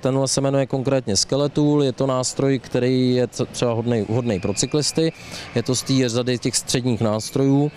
Tenhle se jmenuje konkrétně Skeletul, je to nástroj, který je třeba hodnej, hodnej pro cyklisty. Je to z té řady těch středních nástrojů,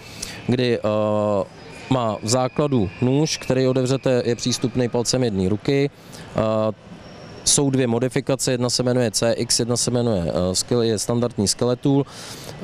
kdy uh, má v základu nůž, který otevřete, je přístupný palcem jedné ruky. Uh, jsou dvě modifikace, jedna se jmenuje CX, jedna se jmenuje uh, je standardní skeletul.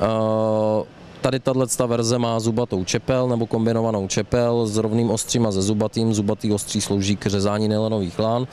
Uh, Tady tato verze má zubatou čepel nebo kombinovanou čepel s rovným ostřím a se zubatým. Zubatý ostří slouží k řezání nylonových lán.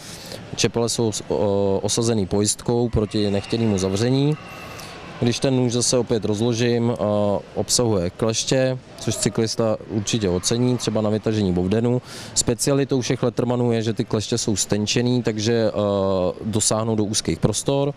Čepele jsou osazený pojistkou proti nechtěnému zavření. Když ten nůž zase opět rozložím, obsahuje kleště, což cyklista určitě ocení, třeba na vytažení bovdenu. Specialitou všech Lettermanů je, že ty kleště jsou stenčený, takže dosáhnou do úzkých prostor.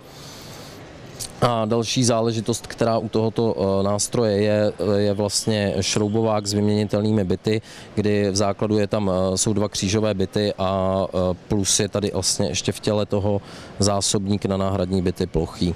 A další záležitost, která u tohoto eh, nástroje je, je vlastně šroubovák s vyměnitelnými byty, kdy v základu je tam, eh, jsou dva křížové byty a eh, plus je tady vlastně ještě v těle toho zásobník na náhradní byty plochý.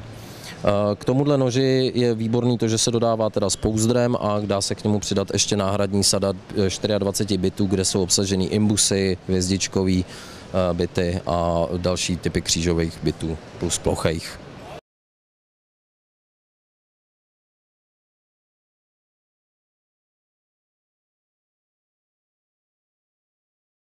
K tomuhle noži je výborný to, že se dodává teda s pouzdrem a dá se k němu přidat ještě náhradní sada 24 bitů, kde jsou obsaženy imbusy, hvězdičkový byty a další typy křížových bytů plus plochejch.